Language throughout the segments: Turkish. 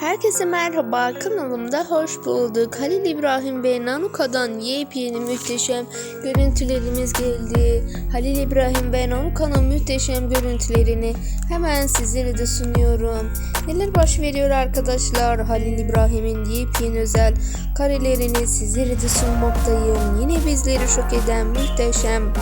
Herkese merhaba kanalımda hoş bulduk. Halil İbrahim ve Nanuka'dan yepyeni muhteşem görüntülerimiz geldi. Halil İbrahim ve Nanuka'nın muhteşem görüntülerini hemen sizlere de sunuyorum. Neler baş veriyor arkadaşlar? Halil İbrahim'in yepyeni özel karelerini sizlere de sunmaktayım. Yine bizleri şok eden muhteşem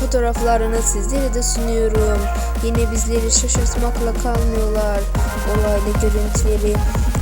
fotoğraflarını sizlere de sunuyorum. Yine bizleri şaşırtmakla kalmıyorlar. Olaylı görüntüleri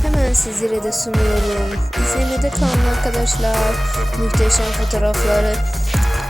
hemen sizlere de sunuyorum. İzlemede kalın arkadaşlar. Muhteşem fotoğrafları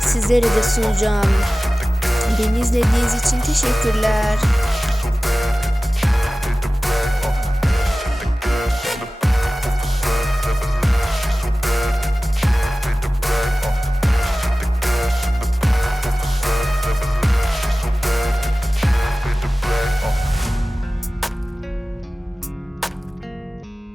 sizlere de sunacağım. Beni izlediğiniz için teşekkürler.